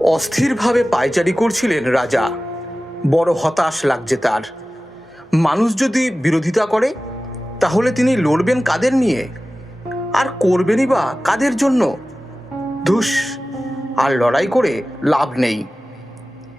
অস্থিরভাবে পায়চারি করছিলেন রাজা। বড় হতাশ লাগছে তার। মানুষ যদি বিরোধিতা করে, তাহলে তিনি লড়বেন কাদের নিয়ে? আর করবেনই বা কাদের জন্য? ধুস, আর লড়াই করে লাভ নেই।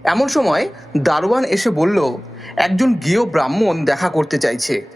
এমন সময় দারোয়ান এসে বলল, একজন গিয়েও ব্রাহ্মণ দেখা করতে চাইছে।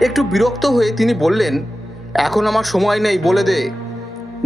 একটু বিরক্ত হয়ে তিনি বললেন, এখন আমার সময় নেই বলে দে।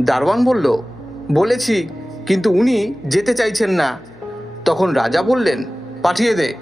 দারোয়ান বলল, বলেছি কিন্তু উনি যেতে চাইছেন না। তখন রাজা বললেন, পাঠিয়ে দে।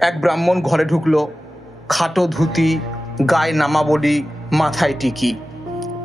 এক ব্রাহ্মণ ঘরে ঢুকলো। খাটো ধুতি, গায়ে নামাবলি মাথায় টিকি।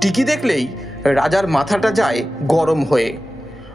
টিকি দেখলেই রাজার মাথাটা যায় গরম হয়ে।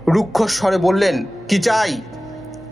রুক্ষস্বরে বললেন, কি চাই?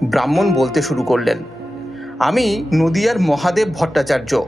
ব্রাহ্মণ বলতে শুরু করলেন, আমি নদিয়ার মহাদেব ভট্টাচার্য।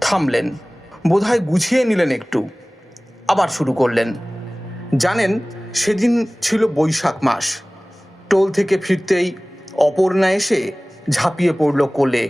থামলেন, বোধহয় গুছিয়ে নিলেন একটু। আবার শুরু করলেন, জানেন সেদিন ছিল বৈশাখ মাস। টোল থেকে ফিরতেই অপর্ণা এসে ঝাঁপিয়ে পড়ল কোলে।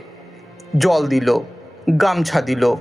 জল দিল, গামছা দিল,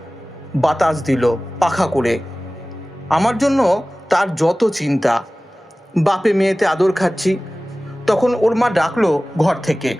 বাতাস দিল পাখা করে। আমার জন্য তার যত চিন্তা। বাপে মেয়েতে আদর খাচ্ছি। তখন ওর মা ডাকলো ঘর থেকে।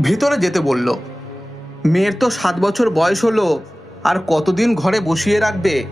ভিতরে যেতে বলল, মেয়ের তো সাত বছর বয়স হলো, আর কতদিন ঘরে বসিয়ে রাখবে?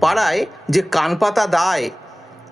পাড়ায় যে কানপাতা দায়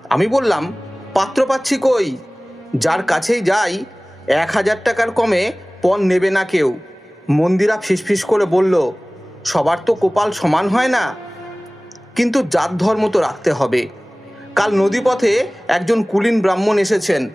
আমি বললাম, পাত্র পাচ্ছি কই? যার কাছেই যাই, এক হাজার টাকার কমে পণ নেবে না কেউ। মন্দিরা ফিসফিস করে বলল, সবার তো কপাল সমান হয় না। কিন্তু জাত ধর্ম তো রাখতে হবে। কাল নদীপথে একজন কুলীন ব্রাহ্মণ এসেছেন।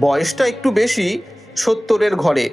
বয়সটা একটু বেশি, সত্তরের ঘরে।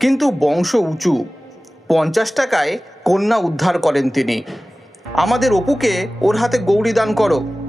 কিন্তু বংশ উঁচু। পঞ্চাশ টাকায় কন্যা উদ্ধার করেন তিনি। আমাদের অপুকে ওর হাতে গৌরী দান করো।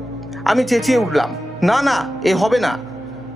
আমি চেঁচিয়ে উঠলাম, না না, এ হবে না।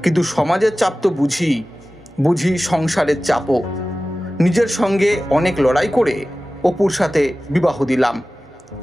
কিন্তু সমাজের চাপ তো বুঝি বুঝি সংসারের চাপও। নিজের সঙ্গে অনেক লড়াই করে অপুর সাথে বিবাহ দিলাম।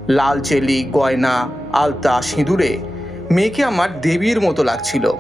লাল চেলি, গয়না, আলতা, সিঁদুরে মেয়েকে আমার দেবীর মতো লাগছিল।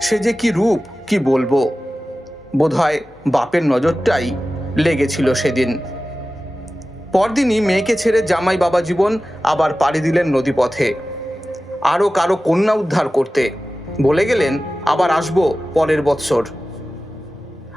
সে যে কি রূপ, কি বলব? বোধহয় বাপের নজরটাই লেগেছিল সেদিন। পরদিনই মেয়েকে ছেড়ে জামাই বাবা জীবন আবার পাড়ি দিলেন নদীপথে। আরও কারও কন্যা উদ্ধার করতে। বলে গেলেন, আবার আসব পরের বৎসর।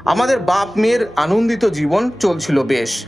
আমাদের বাপ মেয়ের আনন্দিত জীবন চলছিল বেশ।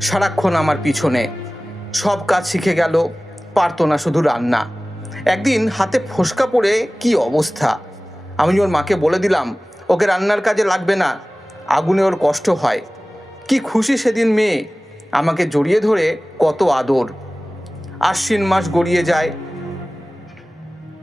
সারাক্ষণ আমার পিছনে। সব কাজ শিখে গেল, পারতো না শুধু রান্না। একদিন হাতে ফোসকা পড়ে কি অবস্থা? আমি ওর মাকে বলে দিলাম, ওকে রান্নার কাজে লাগবে না, আগুনে ওর কষ্ট হয়। কি খুশি সেদিন মেয়ে, আমাকে জড়িয়ে ধরে কত আদর। আশ্বিন মাস গড়িয়ে যায়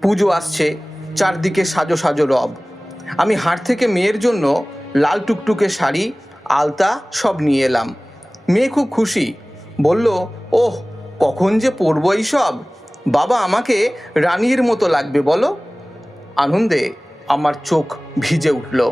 পুজো আসছে, চারদিকে সাজো সাজো রব। আমি হাট থেকে মেয়ের জন্য লাল টুকটুকে শাড়ি, আলতা সব নিয়ে এলাম। মেয়ে খুব খুশি, বলল, ওহ, কখন যে পরবো সব বাবা আমাকে রানীর মতো লাগবে, বলো। আনন্দে আমার চোখ ভিজে উঠল।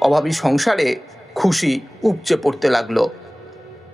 অভাবী সংসারে খুশি উপচে পড়তে লাগল।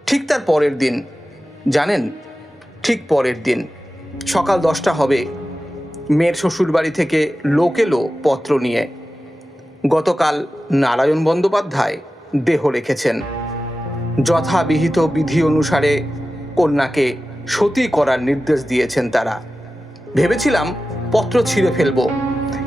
ঠিক তার পরের দিন, জানেন? ঠিক পরের দিন। সকাল দশটা হবে। মেয়ের শ্বশুরবাড়ি থেকে লোক এলো পত্র নিয়ে। গতকাল নারায়ণ বন্দ্যোপাধ্যায় দেহ রেখেছেন। যথাবিহিত বিধি অনুসারে কন্যাকে সতী করার নির্দেশ দিয়েছেন তারা। ভেবেছিলাম পত্র ছিঁড়ে ফেলব,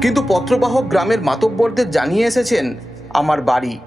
কিন্তু পত্রবাহক গ্রামের মাতব্বরদের জানিয়ে এসেছেন, আমার বাড়ি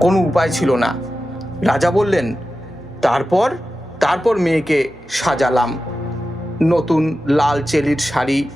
কোনো উপায় ছিল না। রাজা বললেন, তারপর তারপর মেয়েকে সাজালাম। নতুন লাল চেলির শাড়ি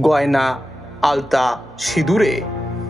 গয়না, আলতা, সিঁদুরে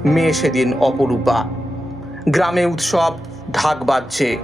মেয়ে সেদিন অপরূপা। গ্রামে উৎসব, ঢাক বাজছে।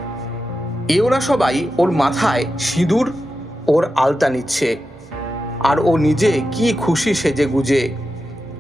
এ ওরা সবাই ওর মাথায় সিঁদুর, ওর আলতা নিচ্ছে। আর ও নিজে কি খুশি সেজে গুজে।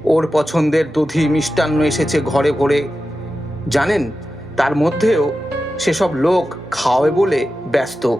ওর পছন্দের দধি মিষ্টান্ন এসেছে ঘরে ভরে জানেন, তার মধ্যেও সেসব লোক খাওয়াবে বলে ব্যস্ত।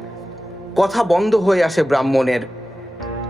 কথা বন্ধ হয়ে আসে ব্রাহ্মণের।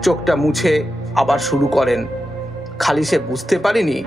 চোখটা মুছে আবার শুরু করেন। খালি সে বুঝতে পারিনি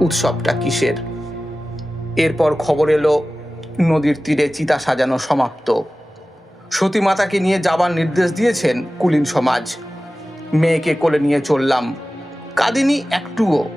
উৎসবটা কিসের। এরপর খবর এলো, নদীর তীরে চিতা সাজানো সমাপ্ত। সতীমাতাকে নিয়ে যাবার নির্দেশ দিয়েছেন কুলীন সমাজ। মেয়েকে কোলে নিয়ে চললাম। কাঁদিনি একটুও।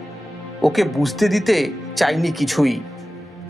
ওকে বুঝতে দিতে চাইনি কিছুই।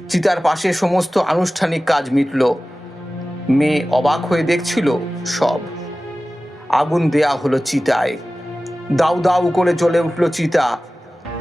চিতার পাশে সমস্ত আনুষ্ঠানিক কাজ মিটল। মেয়ে অবাক হয়ে দেখছিল সব। আগুন দেয়া হলো চিতায়। দাউ দাউ করে জ্বলে উঠল চিতা।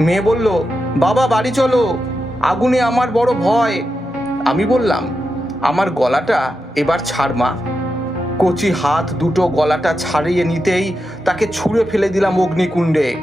মেয়ে বলল, বাবা, বাড়ি চলো। আগুনে আমার বড় ভয়। আমি বললাম, আমার গলাটা এবার ছাড় মা। কচি হাত দুটো গলাটা ছাড়িয়ে নিতেই তাকে ছুঁড়ে ফেলে দিলাম অগ্নিকুণ্ডে।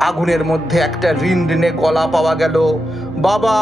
আগুনের মধ্যে একটা ঋণ ঋণে গলা পাওয়া গেল। বাবা!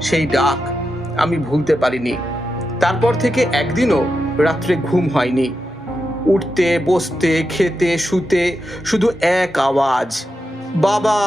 সেই ডাক আমি ভুলতে পারিনি। তারপর থেকে একদিনও রাত্রে ঘুম হয়নি। উঠতে, বসতে, খেতে, শুতে, শুধু এক আওয়াজ, বাবা,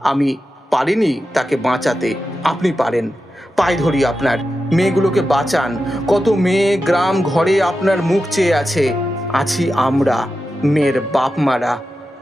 আমি পারিনি তাকে বাঁচাতে, আপনি পারেন, পায়ে ধরি আপনার, মেয়েগুলোকে বাঁচান, কত মেয়ে গ্রাম ঘরে আপনার মুখ চেয়ে আছে, আছি আমরা, মেয়ের বাপ মারা,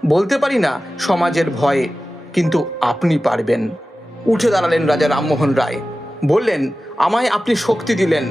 বলতে পারি না সমাজের ভয়ে, কিন্তু আপনি পারবেন। উঠে দাঁড়ালেন রাজা রামমোহন রায়, বললেন, আমায় আপনি শক্তি দিলেন,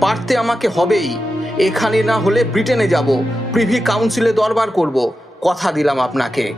পারতে আমাকে হবেই এখানে না হলে ব্রিটেনে যাব, প্রিভি কাউন্সিলে দরবার করব, কথা দিলাম আপনাকে।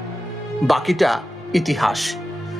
বাকিটা ইতিহাস।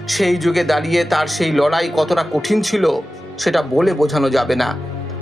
সেই যুগে দাঁড়িয়ে তার সেই লড়াই কতটা কঠিন ছিল, সেটা বলে বোঝানো যাবে না।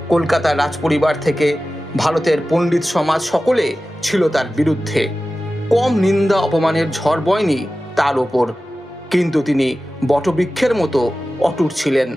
কলকাতার রাজপরিবার থেকে ভারতের পণ্ডিত সমাজ সকলে ছিল তার বিরুদ্ধে। কম নিন্দা, অপমানের ঝড় বয়নি তার ওপর। কিন্তু তিনি বটবৃক্ষের মতো অটুট ছিলেন।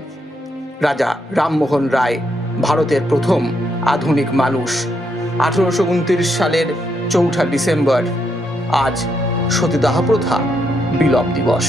রাজা রামমোহন রায়, ভারতের প্রথম আধুনিক মানুষ। আঠারোশো সালের চৌঠা ডিসেম্বর আজ সতীদাহ প্রথা বিলব দিবস।